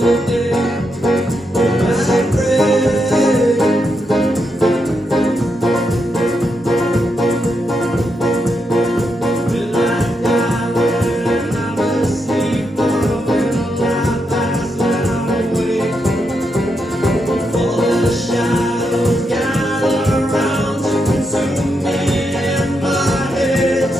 Lord.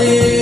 Hallelujah.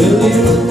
Beleza.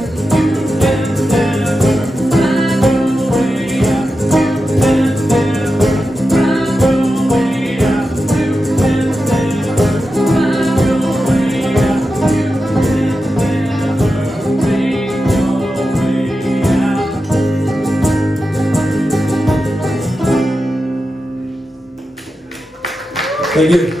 Thank you.